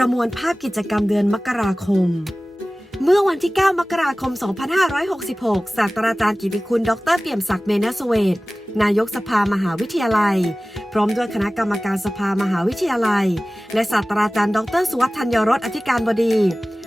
ประมวลภาพกิจกรรมเดือนมกราคม เมื่อวันที่ 9 มกราคม 2566 ศาสตราจารย์กิติคุณ ดรเปี่ยมศักดิ์เมนสเวตนายกสภามหาวิทยาลัย พร้อมด้วยคณะกรรมการสภามหาวิทยาลัย และศาสตราจารย์ ดรสุวัฒน์ธัญรสอธิการบดี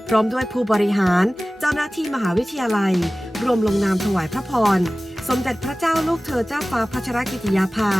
พร้อมด้วยผู้บริหาร เจ้าหน้าที่มหาวิทยาลัย รวมลงนามถวายพระพร สมเด็จพระเจ้าลูกเธอเจ้าฟ้าพัชรกิติยาภา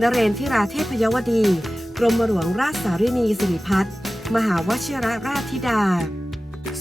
นเรนทิราเทพยวดี กรมหลวงราชสารินีสิริพัฒน์ มหาวชิรราชธิดา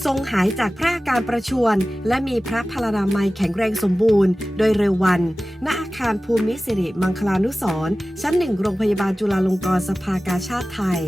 ทรงหายจากพระอาการประชวร และมีพระพลานามัยแข็งแรงสมบูรณ์ โดยเร็ววัน ณอาคารภูมิสิริมังคลานุสรชั้นหนึ่งโรงพยาบาลจุฬาลงกรณ์สภากาชาติไทย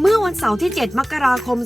เมื่อวันเสาร์ที่ 7 มกราคม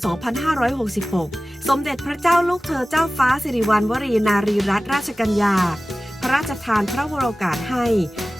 2566 สมเด็จพระเจ้าลูกเธอเจ้าฟ้าสิริวัณวรีนารีรัตนราชกัญญา พระราชทานพระวโรกาสให้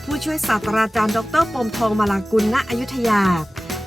ผู้ช่วยศาสตราจารย์ดรปมทองมาลากุลณอยุธยา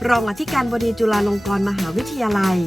รองอธิการบดีจุฬาลงกรณ์มหาวิทยาลัย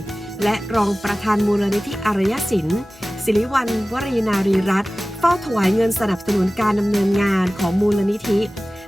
และรองประธานมูลนิธิอารยศิลป์ศิริวัณวรีนารีรัตน์เฝ้าถวายเงินสนับสนุนการดำเนินงานของมูลนิธิ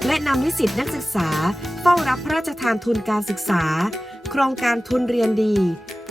และนำนิสิตนักศึกษา เฝ้ารับพระราชทานทุนการศึกษา โครงการทุนเรียนดี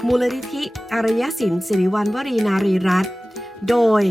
มูลนิธิอารยศิลป์ศิริวัณวรีนารีรัตน์โดย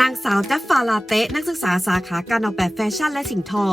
นางสาวจัฟฟาลาเตะนักศึกษาสาขาการออกแบบแฟชั่นและสิ่งทอ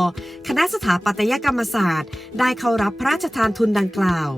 คณะสถาปัตยกรรมศาสตร์ ได้เข้ารับพระราชทานทุนดังกล่าว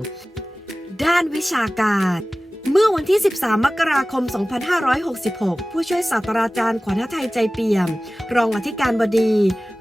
ด้านวิชาการ เมื่อวันที่ 13 มกราคม 2566 ผู้ช่วยศาสตราจารย์ขวัญทัยใจเปี่ยม รองอธิการบดี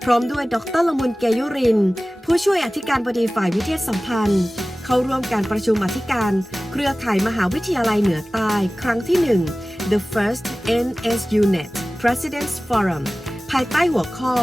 พร้อมด้วยดรละมุนเกยุริน ผู้ช่วยอธิการบดีฝ่ายวิเทศสัมพันธ์ เข้าร่วมการประชุมอธิการ เครือข่ายมหาวิทยาลัยเหนือใต้ ครั้งที่ 1 The First NSUNet President's Forum ภายใต้หัวข้อ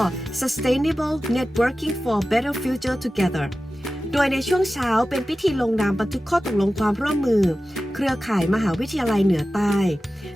Sustainable Networking for a Better Future Together โดยในช่วงเช้าเป็นพิธีลงนามบันทึกข้อตกลงความร่วมมือ เครือข่ายมหาวิทยาลัยเหนือใต้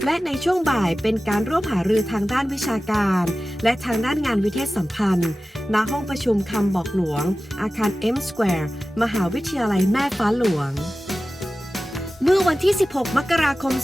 และในช่วงบ่ายเป็นการร่วมหารือทางด้านวิชาการ และทางด้านงานวิเทศสัมพันธ์ ณ ห้องประชุมคำบอกหลวง อาคาร M Square มหาวิทยาลัยแม่ฟ้าหลวง เมื่อวันที่ 16 มกราคม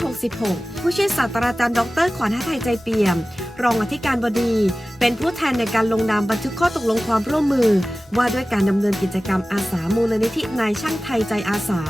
2566 ผู้ช่วยศาสตราจารย์ดรขวัญฤทัยใจเปี่ยม รองอธิการบดี เป็นผู้แทนในการลงนามบันทึกข้อตกลงความร่วมมือ ว่าด้วยการดำเนินกิจกรรมอาสามูลนิธินายช่างไทยใจอาสา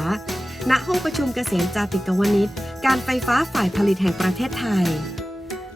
ณ ห้องประชุมเกษมจาติกวณิชการไฟฟ้าฝ่ายผลิตแห่งประเทศไทย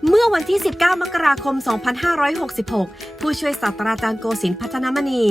เมื่อวันที่ 19 มกราคม 2566 ผู้ช่วยศาสตราจารย์โกศินพัฒนมณี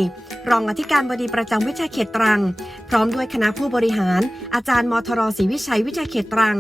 รองอธิการบดีประจำวิชาเขตตรัง พร้อมด้วยคณะผู้บริหาร อาจารย์มทรศรีวิชัยวิชาเขตตรัง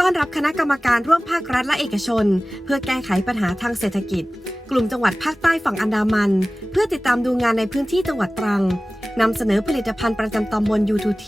ต้อนรับคณะกรรมการร่วมภาครัฐและเอกชน เพื่อแก้ไขปัญหาทางเศรษฐกิจ กลุ่มจังหวัดภาคใต้ฝั่งอันดามัน เพื่อติดตามดูงานในพื้นที่จังหวัดตรัง นำเสนอผลิตภัณฑ์ประจำตำบล U2T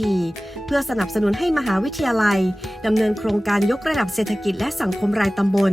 เพื่อสนับสนุนให้มหาวิทยาลัยดำเนินโครงการยกระดับเศรษฐกิจและสังคมรายตำบล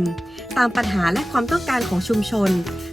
ตามปัญหาและความต้องการของชุมชน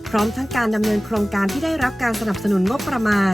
พร้อมทั้งการดำเนินโครงการที่ได้รับการสนับสนุนงบประมาณ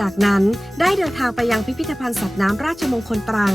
จากนั้นได้เดินทางไปยังพิพิธภัณฑ์สัตว์น้ำราชมงคลตรัง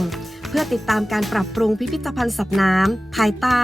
เพื่อติดตามการปรับปรุงพิพิธภัณฑ์สัตว์น้ำภายใต้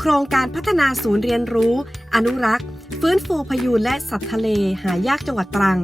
โครงการพัฒนาศูนย์เรียนรู้ อนุรักษ์ ฟื้นฟูพยูนและสัตว์ทะเลหายากจังหวัดตรัง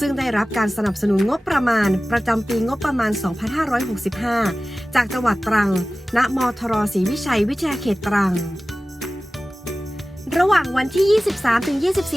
ซึ่งได้รับการสนับสนุนงบประมาณ ประจำปีงบประมาณ 2565 จากจังหวัดตรัง ณ มทรศรีวิชัยวิทยาเขตตรังระหว่างวันที่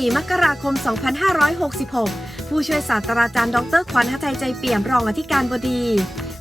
23-24 มกราคม 2566 ผู้ช่วยศาสตราจารย์ ดรขวัญฤทัยใจเปี่ยมรองอธิการบดี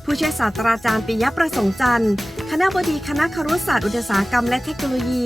ผู้ช่วยศาสตราจารย์ปิยะประสงค์จันทร์ คณะบดีคณะครุศาสตร์อุตสาหกรรมและเทคโนโลยี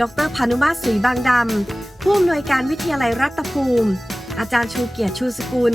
ดรพานุมาตรสุยบางดำ ผู้อำนวยการวิทยาลัยรัตภูมิ อาจารย์ชูเกียรติชูสกุล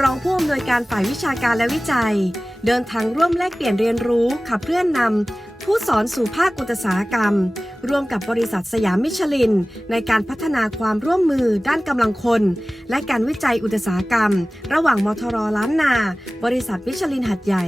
รองผู้อำนวยการฝ่ายวิชาการและวิจัย เดินทางร่วมแลกเปลี่ยนเรียนรู้ขับเคลื่อนนำผู้สอนสู่ภาคอุตสาหกรรม ร่วมกับบริษัทสยามมิชลิน ในการพัฒนาความร่วมมือด้านกำลังคน และการวิจัยอุตสาหกรรม ระหว่างมทรล้านนา บริษัทมิชลินหัดใหญ่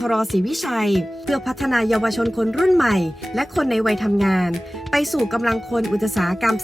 ทรศรีวิชัย เพื่อพัฒนาเยาวชนคนรุ่นใหม่ และคนในวัยทำงาน ไปสู่กำลังคนอุตสาหกรรม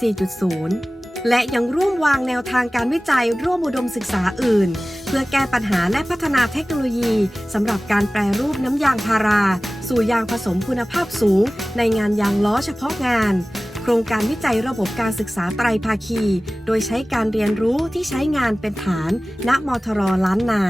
4.0 และยังร่วมวางแนวทางการวิจัยร่วมอุดมศึกษาอื่น เพื่อแก้ปัญหาและพัฒนาเทคโนโลยีสำหรับการแปรรูปน้ำยางพารา สู่ยางผสมคุณภาพสูง ในงานยางล้อเฉพาะงานโครงการวิจัยระบบการศึกษาไตรภาคี โดยใช้การเรียนรู้ที่ใช้งานเป็นฐาน ณ มทรล้านนา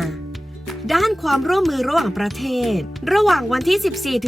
ด้านความร่วมมือระหว่างประเทศ ระหว่างวันที่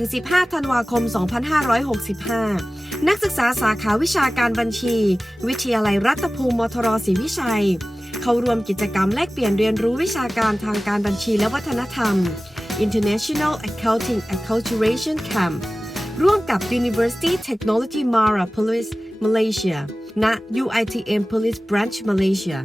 14-15 ธันวาคม 2565 นักศึกษาสาขาวิชาการบัญชี วิทยาลัยรัตภูมิมทรศรีวิชัย เข้าร่วมกิจกรรมแลกเปลี่ยนเรียนรู้วิชาการทางการบัญชีและวัฒนธรรม International Accounting Acculturation Camp ร่วมกับ University Technology Mara Police Malaysia ณ UITM Police Branch Malaysia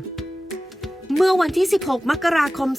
เมื่อวันที่ 16 มกราคม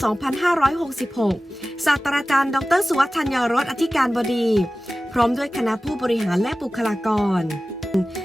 2566 ศาสตราจารย์ ดร สุวัฒน์ธัญญารสอธิการบดี พร้อมด้วยคณะผู้บริหารและบุคลากร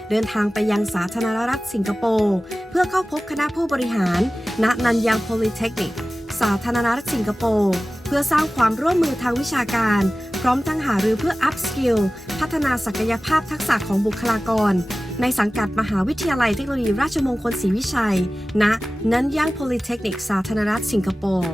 เดินทางไปยังสาธารณรัฐสิงคโปร์ เพื่อเข้าพบคณะผู้บริหาร ณ นันยังโพลิเทคนิค สาธารณรัฐสิงคโปร์ เพื่อสร้างความร่วมมือทางวิชาการ ร้อมทั้งหารือเพื่อ up skill พัฒนาศักยภาพทักษะของบุคลากร ในสังกัดมหาวิทยาลัยเทคโนโลยีราชมงคลศรีวิชัยณนันยังโพลิเทคนิคสาธารณรัฐสิงคโปร์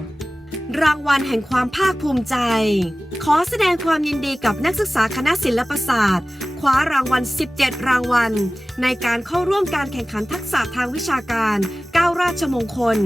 รางวัลแห่งความภาคภูมิใจ ขอแสดงความยินดีกับนักศึกษาคณะศิลปศาสตร์คว้ารางวัล 17 รางวัล ในการเข้าร่วมการแข่งขันทักษะทางวิชาการ 9 ราชมงคล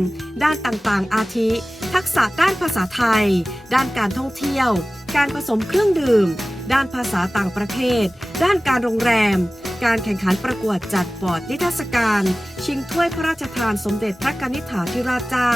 ด้านต่างๆ อาทิ ทักษะด้านภาษาไทย ด้านการท่องเที่ยว การผสมเครื่องดื่ม ด้านภาษาต่างประเทศ ด้านการโรงแรม การแข่งขันประกวดจัดบอร์ดนิทรรศการ ชิงถ้วยพระราชทานสมเด็จพระกนิษฐาธิราชเจ้า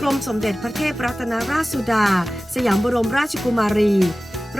กรมสมเด็จพระเทพรัตนราชสุดา สยามบรมราชกุมารี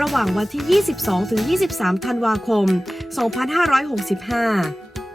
ระหว่างวันที่ 22-23 ธันวาคม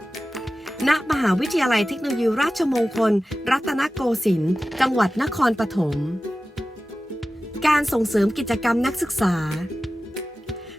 2565ณมหาวิทยาลัยเทคโนโลยีราชมงคล รัตนโกสินทร์ จังหวัดนครปฐม การส่งเสริมกิจกรรมนักศึกษา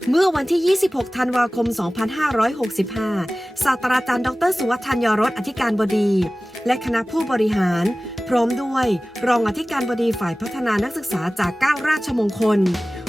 เมื่อวันที่ 26 ธันวาคม 2565 ศาสตราจารย์ ดร สุวัฒน์ธัญญารสอธิการบดี และคณะผู้บริหาร พร้อมด้วย รองอธิการบดีฝ่ายพัฒนานักศึกษาจาก 9 ราชมงคล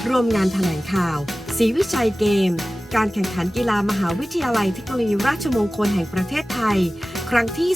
ร่วมงานแถลงข่าวศรีวิชัยเกม การแข่งขันกีฬามหาวิทยาลัยเทคโนโลยีราชมงคลแห่งประเทศไทย ครั้งที่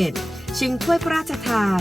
37 ชิงถ้วยพระราชทาน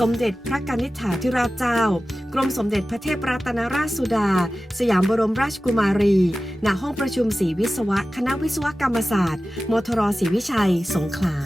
สมเด็จพระกนิษฐาธิราชเจ้า กรมสมเด็จพระเทพรัตนราชสุดา สยามบรมราชกุมารี ณ ห้องประชุมศรีวิศวะ คณะวิศวกรรมศาสตร์ มทรศรีวิชัย สงขลา